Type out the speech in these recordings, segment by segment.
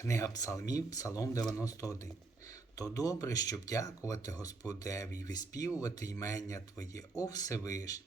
Книга Псалмів, Псалом 91. То добре, щоб дякувати Господеві і виспівувати ймення Твоє, о Всевишній.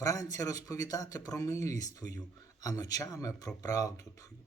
Вранці розповідати про милість Твою, а ночами про правду Твою.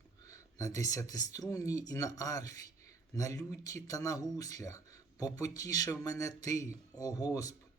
На десятиструнній і на арфі, на люті та на гуслях попотішив мене Ти, о Господи.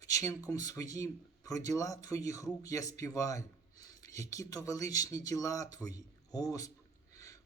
Вчинком своїм про діла Твоїх рук я співаю, які то величні діла Твої, Господи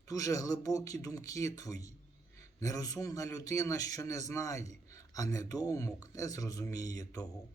дуже глибокі думки твої. Нерозумна людина, що не знає, а недоумок не зрозуміє того.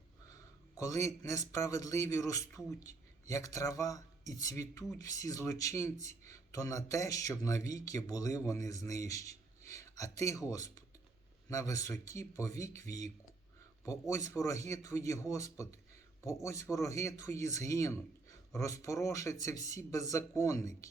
Коли несправедливі ростуть, як трава, і цвітуть всі злочинці, то на те, щоб навіки були вони знищені. А ти, Господи, на висоті по вік віку, бо ось вороги твої, Господи, бо ось вороги твої згинуть, розпорошаться всі беззаконники,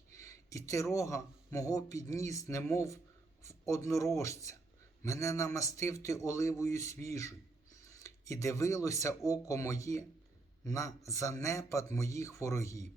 і ти рога мого підніс, немов в однорожця, мене намастив ти оливою свіжою, і дивилося око моє на занепад моїх ворогів.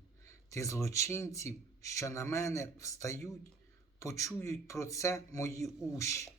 Ти злочинців, що на мене встають, почують про це мої уші.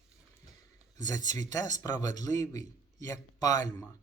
Зацвіте справедливий, як пальма,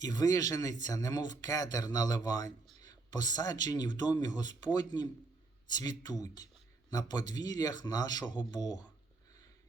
і виженеться, немов кедр на ливань, посаджені в домі Господнім цвітуть на подвір'ях нашого Бога.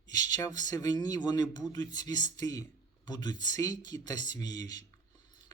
І ще в сивині вони будуть цвісти, будуть ситі та свіжі,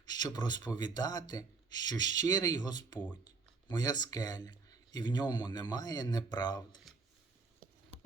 щоб розповідати, що щирий Господь, моя скеля, і в ньому немає неправди.